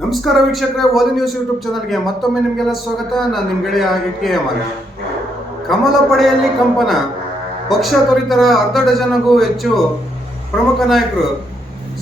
ನಮಸ್ಕಾರ ವೀಕ್ಷಕರೇ, ಓದಿ ನ್ಯೂಸ್ ಯೂಟ್ಯೂಬ್ ಚಾನಲ್ಗೆ ಮತ್ತೊಮ್ಮೆ ನಿಮಗೆಲ್ಲ ಸ್ವಾಗತ. ನಾನು ನಿಮ್ಮ ಗೆಳೆಯ ಕೆ ಅಮನ್ ಕಮಲ ಪಡೆಯಲ್ಲಿ ಕಂಪನ, ಪಕ್ಷ ತೊರಿತರ ಅರ್ಧ ಡಜನ್ಗೂ ಹೆಚ್ಚು ಪ್ರಮುಖ ನಾಯಕರು.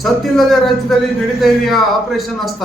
ಸತ್ತಿಲ್ಲದೆ ರಾಜ್ಯದಲ್ಲಿ ನಡೀತಾ ಇದೆಯಾ ಆಪರೇಷನ್ ಅಸ್ತ?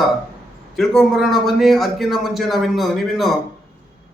ತಿಳ್ಕೊಂಬರೋಣ, ಬನ್ನಿ. ಅದಕ್ಕಿಂತ ಮುಂಚೆ ನಾವಿನ್ನು, ನೀವಿನ್ನು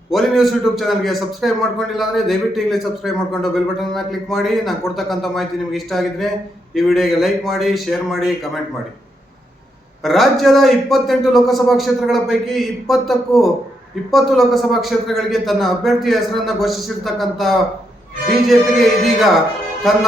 ಓಲಿ ನ್ಯೂಸ್ ಯೂಟ್ಯೂಬ್ ಚಾನಲ್ಗೆ ಸಬ್ಸ್ಕ್ರೈಬ್ ಮಾಡ್ಕೊಂಡಿಲ್ಲ ಅಂದರೆ ದಯವಿಟ್ಟು ಈಗಲೇ ಸಬ್ಸ್ಕ್ರೈಬ್ ಮಾಡ್ಕೊಂಡು ಬೆಲ್ ಬಟನ್ನ ಕ್ಲಿಕ್ ಮಾಡಿ. ನಾನು ಕೊಡ್ತಕ್ಕಂಥ ಮಾಹಿತಿ ನಿಮ್ಗೆ ಇಷ್ಟ ಆಗಿದ್ರೆ ಈ ವಿಡಿಯೋಗೆ ಲೈಕ್ ಮಾಡಿ ಶೇರ್ ಮಾಡಿ ಕಮೆಂಟ್ ಮಾಡಿ. ರಾಜ್ಯದ ಇಪ್ಪತ್ತೆಂಟು ಲೋಕಸಭಾ ಕ್ಷೇತ್ರಗಳ ಪೈಕಿ ಇಪ್ಪತ್ತಕ್ಕೂ ಇಪ್ಪತ್ತು ಲೋಕಸಭಾ ಕ್ಷೇತ್ರಗಳಿಗೆ ತನ್ನ ಅಭ್ಯರ್ಥಿಯ ಹೆಸರನ್ನು ಘೋಷಿಸಿರ್ತಕ್ಕಂಥ ಬಿಜೆಪಿಗೆ ಇದೀಗ ತನ್ನ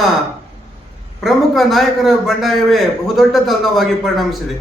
ಪ್ರಮುಖ ನಾಯಕರ ಬಂಡಾಯವೇ ಬಹುದೊಡ್ಡ ತಲ್ಲವಾಗಿ ಪರಿಣಮಿಸಿದೆ.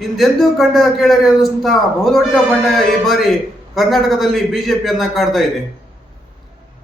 ಹಿಂದೆಂದೂ ಕಂಡ ಕೇಳರಿಯಾದಂತಹ ಬಹುದೊಡ್ಡ ಬಂಡಾಯ ಈ ಬಾರಿ ಕರ್ನಾಟಕದಲ್ಲಿ ಬಿಜೆಪಿಯನ್ನ ಕಾಡ್ತಾ ಇದೆ.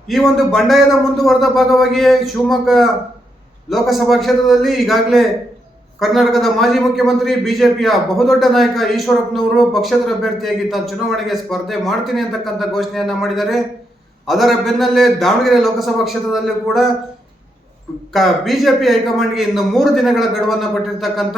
ಈ ಒಂದು ಬಂಡಾಯದ ಮುಂದುವರೆದ ಭಾಗವಾಗಿಯೇ ಶಿವಮೊಗ್ಗ ಲೋಕಸಭಾ ಕ್ಷೇತ್ರದಲ್ಲಿ ಈಗಾಗಲೇ ಕರ್ನಾಟಕದ ಮಾಜಿ ಮುಖ್ಯಮಂತ್ರಿ, ಬಿಜೆಪಿಯ ಬಹುದೊಡ್ಡ ನಾಯಕ ಈಶ್ವರಪ್ಪನವರು ಪಕ್ಷೇತರ ಅಭ್ಯರ್ಥಿಯಾಗಿ ತಾನು ಚುನಾವಣೆಗೆ ಸ್ಪರ್ಧೆ ಮಾಡ್ತೀನಿ ಅಂತಕ್ಕಂಥ ಘೋಷಣೆಯನ್ನ ಮಾಡಿದ್ದಾರೆ. ಅದರ ಬೆನ್ನಲ್ಲೇ ದಾವಣಗೆರೆ ಲೋಕಸಭಾ ಕ್ಷೇತ್ರದಲ್ಲೂ ಕೂಡ ಕ, ಬಿಜೆಪಿ ಹೈಕಮಾಂಡ್ಗೆ ಇನ್ನು ಮೂರು ದಿನಗಳ ಗಡುವನ್ನು ಕೊಟ್ಟಿರ್ತಕ್ಕಂಥ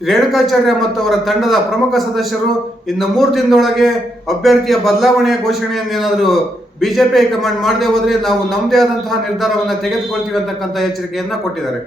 ರೇಣುಕಾಚಾರ್ಯ ಮತ್ತು ಅವರ ತಂಡದ ಪ್ರಮುಖ ಸದಸ್ಯರು ಇನ್ನು ಮೂರು ದಿನದೊಳಗೆ ಅಭ್ಯರ್ಥಿಯ ಬದಲಾವಣೆಯ ಘೋಷಣೆಯನ್ನೇನಾದರೂ ಬಿಜೆಪಿ ಹೈಕಮಾಂಡ್ ಮಾಡದೆ ಹೋದರೆ ನಾವು ನಮ್ಮದೇ ಆದಂತಹ ನಿರ್ಧಾರವನ್ನು ತೆಗೆದುಕೊಳ್ತೀವಿ ಅಂತಕ್ಕಂಥ ಎಚ್ಚರಿಕೆಯನ್ನು ಕೊಟ್ಟಿದ್ದಾರೆ.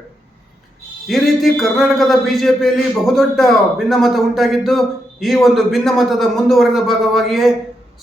ಈ ರೀತಿ ಕರ್ನಾಟಕದ ಬಿಜೆಪಿಯಲ್ಲಿ ಬಹುದೊಡ್ಡ ಭಿನ್ನಮತ ಉಂಟಾಗಿದ್ದು, ಈ ಒಂದು ಭಿನ್ನಮತದ ಮುಂದುವರೆದ ಭಾಗವಾಗಿಯೇ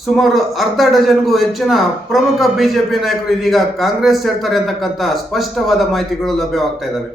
ಸುಮಾರು ಅರ್ಧ ಡಜನ್ಗೂ ಹೆಚ್ಚಿನ ಪ್ರಮುಖ ಬಿಜೆಪಿ ನಾಯಕರು ಇದೀಗ ಕಾಂಗ್ರೆಸ್ ಸೇರ್ತಾರೆ ಅಂತಕ್ಕಂಥ ಸ್ಪಷ್ಟವಾದ ಮಾಹಿತಿಗಳು ಲಭ್ಯವಾಗ್ತಾ ಇದ್ದಾವೆ.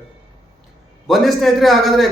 ಬನ್ನಿ ಸ್ನೇಹಿತರೆ, ಹಾಗಾದ್ರೆ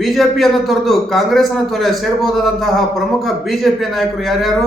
ಬಿಜೆಪಿಯನ್ನು ತೊರೆದು ಕಾಂಗ್ರೆಸ್ ಅನ್ನು ತೊರೆ ಸೇರಬಹುದಾದಂತಹ ಪ್ರಮುಖ ಬಿಜೆಪಿ ನಾಯಕರು ಯಾರ್ಯಾರು?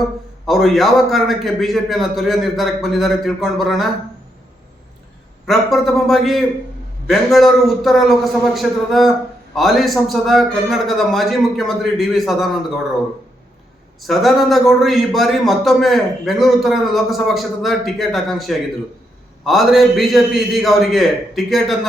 ಅವರು ಯಾವ ಕಾರಣಕ್ಕೆ ಬಿಜೆಪಿಯನ್ನು ತೊರೆಯುವ ನಿರ್ಧಾರಕ್ಕೆ ಬಂದಿದ್ದಾರೆ ತಿಳ್ಕೊಂಡು ಬರೋಣ. ಪ್ರಪ್ರಥಮವಾಗಿ ಬೆಂಗಳೂರು ಉತ್ತರ ಲೋಕಸಭಾ ಕ್ಷೇತ್ರದ ಹಾಲಿ ಸಂಸದ ಕರ್ನಾಟಕದ ಮಾಜಿ ಮುಖ್ಯಮಂತ್ರಿ ಡಿ ವಿ ಸದಾನಂದ ಗೌಡರವರು ಸದಾನಂದ ಗೌಡರು ಈ ಬಾರಿ ಮತ್ತೊಮ್ಮೆ ಬೆಂಗಳೂರು ಉತ್ತರ ಲೋಕಸಭಾ ಕ್ಷೇತ್ರದ ಟಿಕೆಟ್ ಆಕಾಂಕ್ಷಿಯಾಗಿದ್ದರು. ಆದರೆ ಬಿಜೆಪಿ ಇದೀಗ ಅವರಿಗೆ ಟಿಕೆಟ್ ಅನ್ನ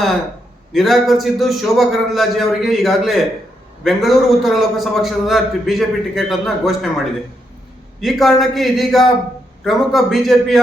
ನಿರಾಕರಿಸಿದ್ದು ಶೋಭಾ ಕರಂದ್ಲಾಜೆ ಅವರಿಗೆ ಈಗಾಗಲೇ ಬೆಂಗಳೂರು ಉತ್ತರ ಲೋಕಸಭಾ ಕ್ಷೇತ್ರದ ಬಿಜೆಪಿ ಟಿಕೆಟ್ ಅನ್ನ ಘೋಷಣೆ ಮಾಡಿದೆ. ಈ ಕಾರಣಕ್ಕೆ ಇದೀಗ ಪ್ರಮುಖ ಬಿಜೆಪಿಯ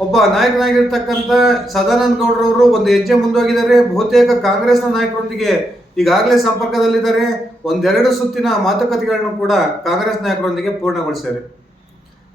ಒಬ್ಬ ನಾಯಕನಾಗಿರ್ತಕ್ಕಂಥ ಸದಾನಂದ ಗೌಡರವರು ಒಂದು ಹೆಜ್ಜೆ ಮುಂದೋಗಿದ್ದಾರೆ. ಬಹುತೇಕ ಕಾಂಗ್ರೆಸ್ನ ನಾಯಕರೊಂದಿಗೆ ಈಗಾಗಲೇ ಸಂಪರ್ಕದಲ್ಲಿದ್ದಾರೆ. ಒಂದೆರಡು ಸುತ್ತಿನ ಮಾತುಕತೆಗಳನ್ನು ಕೂಡ ಕಾಂಗ್ರೆಸ್ ನಾಯಕರೊಂದಿಗೆ ಪೂರ್ಣಗೊಳಿಸಿದ್ದಾರೆ.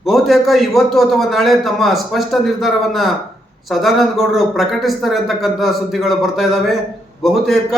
ಬಹುತೇಕ ಇವತ್ತು ಅಥವಾ ನಾಳೆ ತಮ್ಮ ಸ್ಪಷ್ಟ ನಿರ್ಧಾರವನ್ನ ಸದಾನಂದ ಗೌಡರು ಪ್ರಕಟಿಸ್ತಾರೆ ಅಂತಕ್ಕಂಥ ಸುದ್ದಿಗಳು ಬರ್ತಾ ಇದ್ದಾವೆ. ಬಹುತೇಕ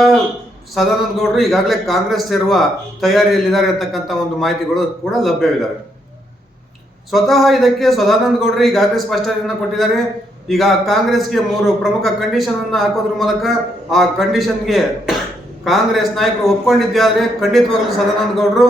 ಸದಾನಂದ ಗೌಡರು ಈಗಾಗಲೇ ಕಾಂಗ್ರೆಸ್ ಸೇರುವ ತಯಾರಿಯಲ್ಲಿದ್ದಾರೆ ಅಂತಕ್ಕಂಥ ಒಂದು ಮಾಹಿತಿಗಳು ಕೂಡ ಲಭ್ಯವಿದ್ದಾವೆ. ಸ್ವತಃ ಇದಕ್ಕೆ ಸದಾನಂದ ಗೌಡರು ಈಗಾಗಲೇ ಸ್ಪಷ್ಟನೆಯನ್ನು ಕೊಟ್ಟಿದ್ದಾರೆ. ಈಗ ಕಾಂಗ್ರೆಸ್ಗೆ ಮೂರು ಪ್ರಮುಖ ಕಂಡೀಷನ್ ಅನ್ನು ಹಾಕೋದ್ರ ಮೂಲಕ ಆ ಕಂಡೀಷನ್ಗೆ ಕಾಂಗ್ರೆಸ್ ನಾಯಕರು ಒಪ್ಕೊಂಡಿದ್ದೇ ಆದರೆ ಖಂಡಿತವಾಗಲೂ ಸದಾನಂದ ಗೌಡರು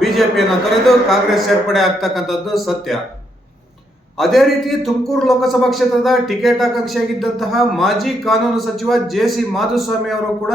ಬಿಜೆಪಿಯನ್ನು ತೊರೆದು ಕಾಂಗ್ರೆಸ್ ಸೇರ್ಪಡೆ ಆಗ್ತಕ್ಕಂಥದ್ದು ಸತ್ಯ. ಅದೇ ರೀತಿ ತುಮಕೂರು ಲೋಕಸಭಾ ಕ್ಷೇತ್ರದ ಟಿಕೆಟ್ ಆಕಾಂಕ್ಷಿಯಾಗಿದ್ದಂತಹ ಮಾಜಿ ಕಾನೂನು ಸಚಿವ ಜೆ ಸಿ ಮಾಧುಸ್ವಾಮಿ ಅವರು ಕೂಡ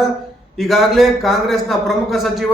ಈಗಾಗಲೇ ಕಾಂಗ್ರೆಸ್ನ ಪ್ರಮುಖ ಸಚಿವ,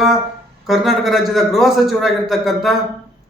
ಕರ್ನಾಟಕ ರಾಜ್ಯದ ಗೃಹ ಸಚಿವರಾಗಿರ್ತಕ್ಕಂಥ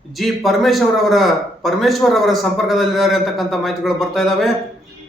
ಜಿ ಪರಮೇಶ್ವರ್ ಅವರ ಪರಮೇಶ್ವರ್ ಅವರ ಸಂಪರ್ಕದಲ್ಲಿದ್ದಾರೆ ಅಂತಕ್ಕಂಥ ಮಾಹಿತಿಗಳು ಬರ್ತಾ ಇದ್ದಾವೆ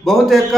ಬಹುತೇಕ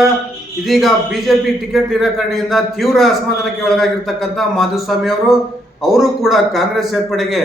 ಇದೀಗ ಬಿಜೆಪಿ ಟಿಕೆಟ್ ನಿರಾಕರಣೆಯಿಂದ ತೀವ್ರ ಅಸಮಾಧಾನಕ್ಕೆ ಒಳಗಾಗಿರ್ತಕ್ಕಂಥ ಮಾಧುಸ್ವಾಮಿ ಅವರು ಅವರು ಕೂಡ ಕಾಂಗ್ರೆಸ್ ಸೇರ್ಪಡೆಗೆ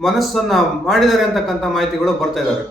ಮನಸ್ಸನ್ನ ಮಾಡಿದ್ದಾರೆ ಅಂತಕ್ಕಂಥ ಮಾಹಿತಿಗಳು ಬರ್ತಾ ಇದ್ದಾವೆ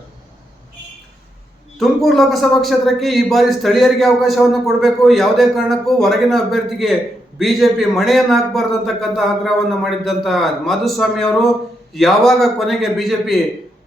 ತುಮಕೂರು ಲೋಕಸಭಾ ಕ್ಷೇತ್ರಕ್ಕೆ ಈ ಬಾರಿ ಸ್ಥಳೀಯರಿಗೆ ಅವಕಾಶವನ್ನು ಕೊಡಬೇಕು. ಯಾವುದೇ ಕಾರಣಕ್ಕೂ ಹೊರಗಿನ ಅಭ್ಯರ್ಥಿಗೆ ಬಿಜೆಪಿ ಮಣೆಯನ್ನು ಹಾಕಬಾರ್ದು ಅಂತಕ್ಕಂಥ ಆಗ್ರಹವನ್ನು ಮಾಡಿದ್ದಂಥ ಮಾಧುಸ್ವಾಮಿ ಅವರು ಯಾವಾಗ ಕೊನೆಗೆ ಬಿಜೆಪಿ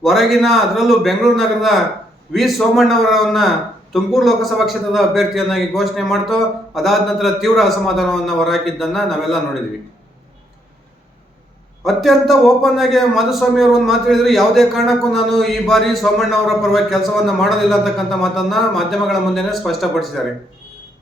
ಹೊರಗಿನ ಅದರಲ್ಲೂ ಬೆಂಗಳೂರು ನಗರದ ವಿ ಸೋಮಣ್ಣ ಅವರನ್ನ ತುಮಕೂರು ಲೋಕಸಭಾ ಕ್ಷೇತ್ರದ ಅಭ್ಯರ್ಥಿಯನ್ನಾಗಿ ಘೋಷಣೆ ಮಾಡ್ತೋ, ಅದಾದ ನಂತರ ತೀವ್ರ ಅಸಮಾಧಾನವನ್ನು ಹೊರಹಾಕಿದ್ದನ್ನ ನಾವೆಲ್ಲ ನೋಡಿದ್ವಿ. ಅತ್ಯಂತ ಓಪನ್ ಆಗಿ ಮಾಧುಸ್ವಾಮಿ ಅವರು ಒಂದು ಮಾತು ಹೇಳಿದ್ರು, ಯಾವುದೇ ಕಾರಣಕ್ಕೂ ನಾನು ಈ ಬಾರಿ ಸೋಮಣ್ಣ ಅವರ ಪರವಾಗಿ ಕೆಲಸವನ್ನು ಮಾಡೋದಿಲ್ಲ ಅಂತಕ್ಕಂಥ ಮಾತನ್ನ ಮಾಧ್ಯಮಗಳ ಮುಂದೆನೆ ಸ್ಪಷ್ಟಪಡಿಸಿದ್ದಾರೆ.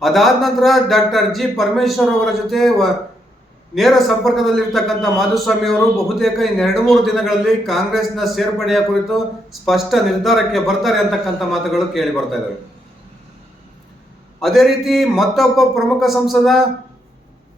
ಅದಾದ ನಂತರ ಡಾಕ್ಟರ್ ಜಿ ಪರಮೇಶ್ವರ್ ಅವರ ಜೊತೆ ನೇರ ಸಂಪರ್ಕದಲ್ಲಿರ್ತಕ್ಕಂಥ ಮಾಧುಸ್ವಾಮಿ ಅವರು ಬಹುತೇಕ ಇನ್ನೆರಡು ಮೂರು ದಿನಗಳಲ್ಲಿ ಕಾಂಗ್ರೆಸ್ನ ಸೇರ್ಪಡೆಯ ಕುರಿತು ಸ್ಪಷ್ಟ ನಿರ್ಧಾರಕ್ಕೆ ಬರ್ತಾರೆ ಅಂತಕ್ಕಂಥ ಮಾತುಗಳು ಕೇಳಿ ಬರ್ತಾ ಇದ್ದಾವೆ ಅದೇ ರೀತಿ ಮತ್ತೊಬ್ಬ ಪ್ರಮುಖ ಸಂಸದ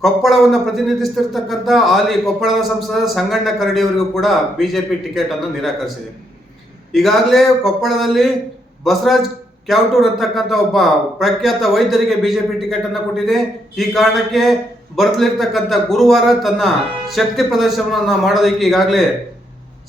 ಕೊಪ್ಪಳವನ್ನು ಪ್ರತಿನಿಧಿಸ್ತಿರ್ತಕ್ಕಂಥ ಹಾಲಿ ಕೊಪ್ಪಳದ ಸಂಸದ ಸಂಗಣ್ಣ ಕರಡಿ ಅವರಿಗೂ ಕೂಡ ಬಿಜೆಪಿ ಟಿಕೆಟ್ ಅನ್ನು ನಿರಾಕರಿಸಿದೆ. ಈಗಾಗಲೇ ಕೊಪ್ಪಳದಲ್ಲಿ ಬಸವರಾಜ್ ಕ್ಯಾವಟೂರ್ ಅಂತಕ್ಕಂಥ ಒಬ್ಬ ಪ್ರಖ್ಯಾತ ವೈದ್ಯರಿಗೆ ಬಿಜೆಪಿ ಟಿಕೆಟ್ ಅನ್ನು ಕೊಟ್ಟಿದೆ. ಈ ಕಾರಣಕ್ಕೆ ಬರ್ತಲಿರ್ತಕ್ಕಂಥ ಗುರುವಾರ ತನ್ನ ಶಕ್ತಿ ಪ್ರದರ್ಶನವನ್ನು ಮಾಡೋದಕ್ಕೆ ಈಗಾಗಲೇ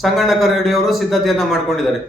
ಸಂಗಣ್ಣ ಕರಡಿಯವರು ಸಿದ್ಧತೆಯನ್ನ ಮಾಡ್ಕೊಂಡಿದ್ದಾರೆ.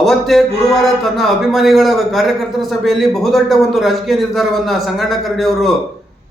ಅವತ್ತೇ ಗುರುವಾರ ತನ್ನ ಅಭಿಮಾನಿಗಳ ಕಾರ್ಯಕರ್ತರ ಸಭೆಯಲ್ಲಿ ಬಹುದೊಡ್ಡ ಒಂದು ರಾಜಕೀಯ ನಿರ್ಧಾರವನ್ನ ಸಂಗಣ್ಣ ಕರಡಿಯವರು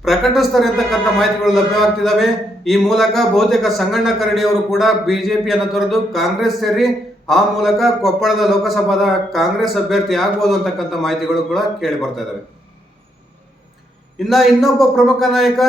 ಪ್ರಕಟಿಸ್ತಾರೆ ಅಂತಕ್ಕಂಥ ಮಾಹಿತಿಗಳು ಲಭ್ಯವಾಗ್ತಿದ್ದಾವೆ. ಈ ಮೂಲಕ ಬಹುತೇಕ ಸಂಗಣ್ಣ ಕರಡಿ ಅವರು ಕೂಡ ಬಿಜೆಪಿಯನ್ನು ತೊರೆದು ಕಾಂಗ್ರೆಸ್ ಸೇರಿ ಆ ಮೂಲಕ ಕೊಪ್ಪಳದ ಲೋಕಸಭಾದ ಕಾಂಗ್ರೆಸ್ ಅಭ್ಯರ್ಥಿ ಆಗ್ಬೋದು ಅಂತಕ್ಕಂಥ ಮಾಹಿತಿಗಳು ಕೂಡ ಕೇಳಿ ಬರ್ತಾ ಇದಾವೆ ಇನ್ನ ಇನ್ನೊಬ್ಬ ಪ್ರಮುಖ ನಾಯಕ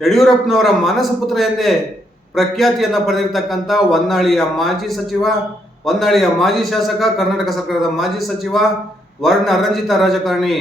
ಯಡಿಯೂರಪ್ಪನವರ ಮಾನಸ ಪುತ್ರ ಎಂದೇ ಪ್ರಖ್ಯಾತಿಯನ್ನ ಪಡೆದಿರತಕ್ಕಂಥ ಹೊನ್ನಾಳಿಯ ಮಾಜಿ ಸಚಿವ, ಹೊನ್ನಾಳಿಯ ಮಾಜಿ ಶಾಸಕ, ಕರ್ನಾಟಕ ಸರ್ಕಾರದ ಮಾಜಿ ಸಚಿವ, ವರ್ಣ ರಂಜಿತ ರಾಜಕಾರಣಿ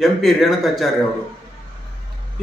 ಎಂ ಪಿ ರೇಣುಕಾಚಾರ್ಯ ಅವರು.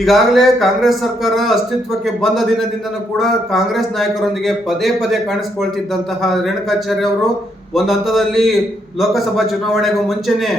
ಈಗಾಗಲೇ ಕಾಂಗ್ರೆಸ್ ಸರ್ಕಾರ ಅಸ್ತಿತ್ವಕ್ಕೆ ಬಂದ ದಿನದಿಂದನೂ ಕೂಡ ಕಾಂಗ್ರೆಸ್ ನಾಯಕರೊಂದಿಗೆ ಪದೇ ಪದೇ ಕಾಣಿಸಿಕೊಳ್ತಿದ್ದಂತಹ ರೇಣುಕಾಚಾರ್ಯ ಅವರು ಒಂದು ಹಂತದಲ್ಲಿ ಲೋಕಸಭಾ ಚುನಾವಣೆಗೂ ಮುಂಚೆನೆ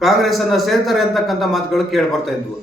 ಕಾಂಗ್ರೆಸ್ ಅನ್ನ ಸೇರ್ತಾರೆ ಅಂತಕ್ಕಂಥ ಮಾತುಗಳು ಕೇಳ್ಬರ್ತಾ ಇದ್ವು.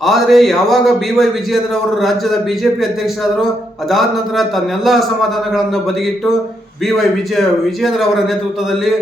ಆದರೆ ಯಾವಾಗ ಬಿ ವೈ ವಿಜಯೇಂದ್ರ ಅವರು ರಾಜ್ಯದ ಬಿಜೆಪಿ ಅಧ್ಯಕ್ಷರಾದರು, ಅದಾದ ನಂತರ ತನ್ನೆಲ್ಲ ಅಸಮಾಧಾನಗಳನ್ನು ಬದಿಗಿಟ್ಟು ಬಿ ವೈ ವಿಜಯ ವಿಜಯೇಂದ್ರ ಅವರ ನೇತೃತ್ವದಲ್ಲಿ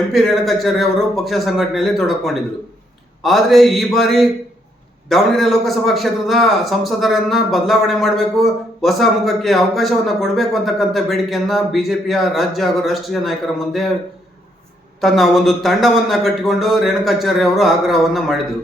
ಎಂ ಪಿ ರೇಣುಕಾಚಾರ್ಯ ಅವರು ಪಕ್ಷ ಸಂಘಟನೆಯಲ್ಲಿ ತೊಡಕೊಂಡಿದ್ರು. ಆದರೆ ಈ ಬಾರಿ ದಾವಣಗೆರೆ ಲೋಕಸಭಾ ಕ್ಷೇತ್ರದ ಸಂಸದರನ್ನ ಬದಲಾವಣೆ ಮಾಡಬೇಕು, ಹೊಸ ಮುಖಕ್ಕೆ ಅವಕಾಶವನ್ನ ಕೊಡಬೇಕು ಅಂತಕ್ಕಂಥ ಬೇಡಿಕೆಯನ್ನ ಬಿಜೆಪಿಯ ರಾಜ್ಯ ಹಾಗೂ ರಾಷ್ಟ್ರೀಯ ನಾಯಕರ ಮುಂದೆ ತನ್ನ ಒಂದು ತಂಡವನ್ನು ಕಟ್ಟಿಕೊಂಡು ರೇಣುಕಾಚಾರ್ಯ ಅವರು ಆಗ್ರಹವನ್ನ ಮಾಡಿದರು.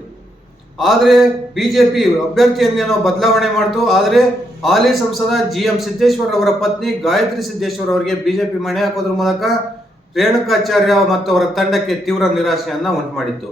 ಆದರೆ ಬಿಜೆಪಿ ಅಭ್ಯರ್ಥಿಯನ್ನೇನೋ ಬದಲಾವಣೆ ಮಾಡ್ತು. ಆದರೆ ಹಾಲಿ ಸಂಸದ ಜಿ ಎಂ ಸಿದ್ದೇಶ್ವರ್ ಅವರ ಪತ್ನಿ ಗಾಯತ್ರಿ ಸಿದ್ದೇಶ್ವರ್ ಅವರಿಗೆ ಬಿಜೆಪಿ ಮಣೆ ಹಾಕೋದ್ರ ಮೂಲಕ ರೇಣುಕಾಚಾರ್ಯ ಮತ್ತು ಅವರ ತಂಡಕ್ಕೆ ತೀವ್ರ ನಿರಾಶೆಯನ್ನ ಉಂಟು ಮಾಡಿತ್ತು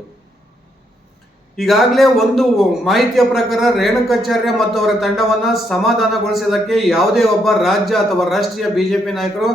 ಈಗಾಗಲೇ ಒಂದು ಮಾಹಿತಿಯ ಪ್ರಕಾರ ರೇಣುಕಾಚಾರ್ಯ ಮತ್ತು ಅವರ ತಂಡವನ್ನು ಸಮಾಧಾನಗೊಳಿಸೋದಕ್ಕೆ ಯಾವುದೇ ಒಬ್ಬ ರಾಜ್ಯ ಅಥವಾ ರಾಷ್ಟ್ರೀಯ ಬಿಜೆಪಿ ನಾಯಕರು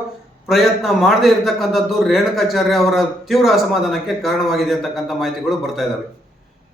ಪ್ರಯತ್ನ ಮಾಡದೇ ಇರತಕ್ಕಂಥದ್ದು ರೇಣುಕಾಚಾರ್ಯ ಅವರ ತೀವ್ರ ಅಸಮಾಧಾನಕ್ಕೆ ಕಾರಣವಾಗಿದೆ ಅಂತಕ್ಕಂಥ ಮಾಹಿತಿಗಳು ಬರ್ತಾ ಇದ್ದಾವೆ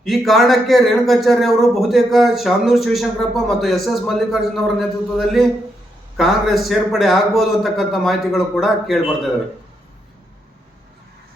ಈ ಕಾರಣಕ್ಕೆ ರೇಣುಕಾಚಾರ್ಯ ಅವರು ಬಹುತೇಕ ಶಾಮನೂರ್ ಶಿವಶಂಕರಪ್ಪ ಮತ್ತು ಎಸ್ ಎಸ್ ಮಲ್ಲಿಕಾರ್ಜುನ್ ಅವರ ನೇತೃತ್ವದಲ್ಲಿ ಕಾಂಗ್ರೆಸ್ ಸೇರ್ಪಡೆ ಆಗ್ಬೋದು ಅಂತಕ್ಕಂಥ ಮಾಹಿತಿಗಳು ಕೂಡ ಕೇಳಿ ಬರ್ತಾ ಇದ್ದಾವೆ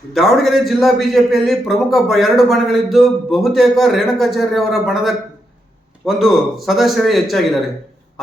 ದಾವಣಗೆರೆ ಜಿಲ್ಲಾ ಬಿಜೆಪಿಯಲ್ಲಿ ಪ್ರಮುಖ ಎರಡು ಬಣಗಳಿದ್ದು ಬಹುತೇಕ ರೇಣುಕಾಚಾರ್ಯ ಅವರ ಬಣದ ಒಂದು ಸದಸ್ಯರೇ ಹೆಚ್ಚಾಗಿದ್ದಾರೆ.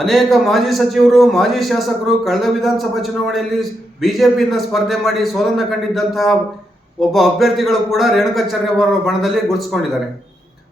ಅನೇಕ ಮಾಜಿ ಸಚಿವರು, ಮಾಜಿ ಶಾಸಕರು ಕಳೆದ ವಿಧಾನಸಭಾ ಚುನಾವಣೆಯಲ್ಲಿ ಬಿಜೆಪಿಯಿಂದ ಸ್ಪರ್ಧೆ ಮಾಡಿ ಸೋಲನ್ನ ಕಂಡಿದ್ದಂತಹ ಒಬ್ಬ ಅಭ್ಯರ್ಥಿಗಳು ಕೂಡ ರೇಣುಕಾಚಾರ್ಯ ಅವರ ಬಣದಲ್ಲಿ ಗುರುತಿಸಿಕೊಂಡಿದ್ದಾರೆ.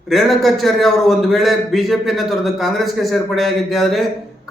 ರೇಣುಕಾಚಾರ್ಯ ಅವರು ಒಂದು ವೇಳೆ ಬಿಜೆಪಿಯನ್ನು ತೊರೆದು ಕಾಂಗ್ರೆಸ್ಗೆ ಸೇರ್ಪಡೆಯಾಗಿದ್ದೆ ಆದರೆ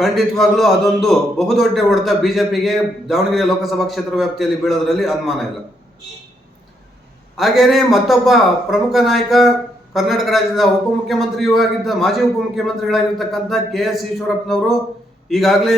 ಖಂಡಿತವಾಗ್ಲೂ ಅದೊಂದು ಬಹುದೊಡ್ಡ ಹೊಡೆತ ಬಿಜೆಪಿಗೆ, ದಾವಣಗೆರೆ ಲೋಕಸಭಾ ಕ್ಷೇತ್ರ ವ್ಯಾಪ್ತಿಯಲ್ಲಿ ಬೀಳೋದ್ರಲ್ಲಿ ಅನುಮಾನ ಇಲ್ಲ. ಹಾಗೆಯೇ ಮತ್ತೊಬ್ಬ ಪ್ರಮುಖ ನಾಯಕ ಕರ್ನಾಟಕ ರಾಜ್ಯದ ಉಪಮುಖ್ಯಮಂತ್ರಿಯೂ ಆಗಿದ್ದ, ಮಾಜಿ ಉಪಮುಖ್ಯಮಂತ್ರಿಗಳಾಗಿರ್ತಕ್ಕಂಥ ಕೆ ಎಸ್ ಈಶ್ವರಪ್ಪನವರು ಈಗಾಗಲೇ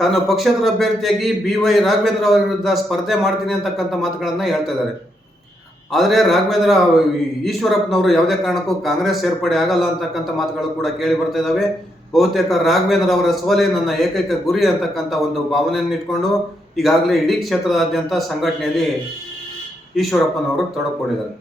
ತನ್ನ ಪಕ್ಷದ ಅಭ್ಯರ್ಥಿಯಾಗಿ ಬಿ ವೈ ರಾಘವೇಂದ್ರ ಅವರ ವಿರುದ್ಧ ಸ್ಪರ್ಧೆ ಮಾಡ್ತೀನಿ ಅಂತಕ್ಕಂಥ ಮಾತುಗಳನ್ನು ಹೇಳ್ತಾ ಇದ್ದಾರೆ. ಆದರೆ ರಾಘವೇಂದ್ರ, ಈಶ್ವರಪ್ಪನವರು ಯಾವುದೇ ಕಾರಣಕ್ಕೂ ಕಾಂಗ್ರೆಸ್ ಸೇರ್ಪಡೆ ಆಗಲ್ಲ ಅಂತಕ್ಕಂಥ ಮಾತುಗಳು ಕೂಡ ಕೇಳಿ ಬರ್ತಾ ಇದ್ದಾವೆ. ಬಹುತೇಕ ರಾಘವೇಂದ್ರ ಅವರ ಸೋಲೆ ನನ್ನ ಏಕೈಕ ಗುರಿ ಅಂತಕ್ಕಂಥ ಒಂದು ಭಾವನೆಯನ್ನು ಇಟ್ಕೊಂಡು ಈಗಾಗಲೇ ಇಡೀ ಕ್ಷೇತ್ರದಾದ್ಯಂತ ಸಂಘಟನೆಯಲ್ಲಿ ಈಶ್ವರಪ್ಪನವರು ತೊಡಕೊಂಡಿದ್ದಾರೆ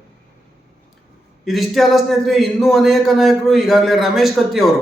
ಇದಿಷ್ಟೇ ಅಲ್ಲ ಸ್ನೇಹಿತರೆ, ಇನ್ನೂ ಅನೇಕ ನಾಯಕರು ಈಗಾಗಲೇ ರಮೇಶ್ ಕತ್ತಿ ಅವರು.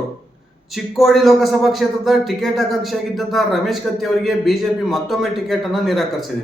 ಚಿಕ್ಕೋಡಿ ಲೋಕಸಭಾ ಕ್ಷೇತ್ರದ ಟಿಕೆಟ್ ಆಕಾಂಕ್ಷಿಯಾಗಿದ್ದಂತಹ ರಮೇಶ್ ಕತ್ತಿ ಅವರಿಗೆ ಬಿಜೆಪಿ ಮತ್ತೊಮ್ಮೆ ಟಿಕೆಟ್ ಅನ್ನು ನಿರಾಕರಿಸಿದೆ.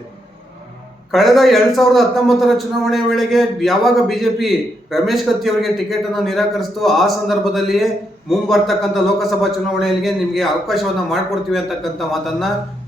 ಕಳೆದ ಎರಡ್ ಸಾವಿರದ ಹತ್ತೊಂಬತ್ತರ ಚುನಾವಣೆ ವೇಳೆಗೆ ಯಾವಾಗ ಬಿಜೆಪಿ ರಮೇಶ್ ಕತ್ತಿ ಅವರಿಗೆ ಟಿಕೆಟ್ ಅನ್ನು ನಿರಾಕರಿಸಿತು ಆ ಸಂದರ್ಭದಲ್ಲಿಯೇ ಮುಂಬರ್ತಕ್ಕಂಥ ಲೋಕಸಭಾ ಚುನಾವಣೆಯಲ್ಲಿ ನಿಮಗೆ ಅವಕಾಶವನ್ನ ಮಾಡಿಕೊಡ್ತೀವಿ ಅಂತಕ್ಕಂಥ ಮಾತನ್ನ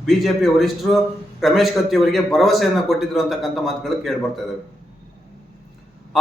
ಬಿಜೆಪಿ ವರಿಷ್ಠರು ರಮೇಶ್ ಕತ್ತಿ ಅವರಿಗೆ ಭರವಸೆಯನ್ನು ಕೊಟ್ಟಿದ್ರು ಅಂತಕ್ಕಂಥ ಮಾತುಗಳು ಕೇಳಿ ಬರ್ತಾ ಇದಾವೆ.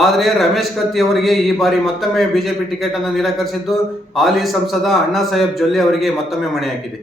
ಆದರೆ ರಮೇಶ್ ಕತ್ತಿ ಅವರಿಗೆ ಈ ಬಾರಿ ಮತ್ತೊಮ್ಮೆ ಬಿಜೆಪಿ ಟಿಕೆಟ್ ಅನ್ನು ನಿರಾಕರಿಸಿದ್ದು, ಹಾಲಿ ಸಂಸದ ಅಣ್ಣಾ ಸಾಹೇಬ್ ಜೊಲ್ಲೆ ಅವರಿಗೆ ಮತ್ತೊಮ್ಮೆ ಮಣೆ ಹಾಕಿದೆ.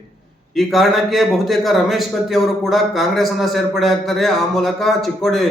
ಈ ಕಾರಣಕ್ಕೆ ಬಹುತೇಕ ರಮೇಶ್ ಕತ್ತಿ ಅವರು ಕೂಡ ಕಾಂಗ್ರೆಸ್ ಅನ್ನ ಸೇರ್ಪಡೆ ಆಗ್ತಾರೆ. ಆ ಮೂಲಕ ಚಿಕ್ಕೋಡಿ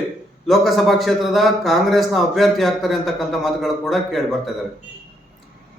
ಲೋಕಸಭಾ ಕ್ಷೇತ್ರದ ಕಾಂಗ್ರೆಸ್ನ ಅಭ್ಯರ್ಥಿ ಆಗ್ತಾರೆ ಅಂತಕ್ಕಂಥ ಮಾತುಗಳು ಕೂಡ ಕೇಳಿ ಬರ್ತಾ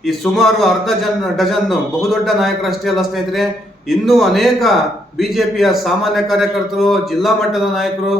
ಈ ಸುಮಾರು ಅರ್ಧ ಜನ್ ಡಜನ್ ಬಹುದೊಡ್ಡ ನಾಯಕರಷ್ಟೇ ಅಲ್ಲ ಸ್ನೇಹಿತರೆ, ಇನ್ನೂ ಅನೇಕ ಬಿಜೆಪಿಯ ಸಾಮಾನ್ಯ ಕಾರ್ಯಕರ್ತರು, ಜಿಲ್ಲಾ ಮಟ್ಟದ ನಾಯಕರು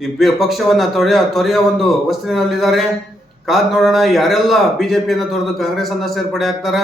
ಈ ಪಕ್ಷವನ್ನ ತೊರೆಯ ತೊರೆಯ ಒಂದು ವಸ್ತುವಿನಲ್ಲಿದ್ದಾರೆ. ಕಾದ್ ನೋಡೋಣ, ಯಾರೆಲ್ಲ ಬಿಜೆಪಿಯನ್ನು ತೊರೆದು ಕಾಂಗ್ರೆಸ್ ಅನ್ನ ಸೇರ್ಪಡೆ ಆಗ್ತಾರ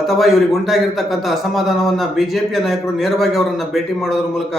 ಅಥವಾ ಇವರಿಗೆ ಉಂಟಾಗಿರ್ತಕ್ಕಂಥ ಅಸಮಾಧಾನವನ್ನ ಬಿಜೆಪಿಯ ನಾಯಕರು ನೇರವಾಗಿ ಅವರನ್ನ ಭೇಟಿ ಮಾಡೋದ್ರ ಮೂಲಕ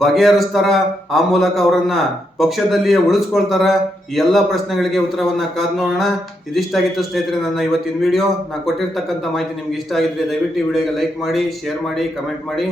ಬಗೆಹರಿಸ್ತಾರ, ಆ ಮೂಲಕ ಅವರನ್ನ ಪಕ್ಷದಲ್ಲಿಯೇ ಉಳಿಸ್ಕೊಳ್ತಾರ? ಈ ಎಲ್ಲ ಪ್ರಶ್ನೆಗಳಿಗೆ ಉತ್ತರವನ್ನ ಕಾದ್ ನೋಡೋಣ. ಇದಿಷ್ಟಾಗಿತ್ತು ಸ್ನೇಹಿತರೆ ನನ್ನ ಇವತ್ತಿನ ವಿಡಿಯೋ. ನಾ ಕೊಟ್ಟಿರ್ತಕ್ಕಂಥ ಮಾಹಿತಿ ನಿಮ್ಗೆ ಇಷ್ಟ ಆಗಿದ್ರೆ ದಯವಿಟ್ಟು ಈ ವಿಡಿಯೋಗೆ ಲೈಕ್ ಮಾಡಿ, ಶೇರ್ ಮಾಡಿ, ಕಮೆಂಟ್ ಮಾಡಿ.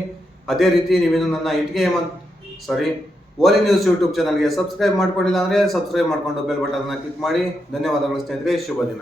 ಅದೇ ರೀತಿ ನೀವೇನು ನನ್ನ ಇಟ್ಗೆ ಸಾರಿ. ಓಲಿ ನ್ಯೂಸ್ ಯೂಟ್ಯೂಬ್ ಚಾನಲ್ಗೆ ಸಬ್ಸ್ಕ್ರೈಬ್ ಮಾಡ್ಕೊಂಡಿಲ್ಲ ಅಂದರೆ ಸಬ್ಸ್ಕ್ರೈಬ್ ಮಾಡ್ಕೊಂಡು ಬೆಲ್ ಬಟನ್ನ ಕ್ಲಿಕ್ ಮಾಡಿ. ಧನ್ಯವಾದಗಳು ಸ್ನೇಹಿತರೆ, ಶುಭ ದಿನ.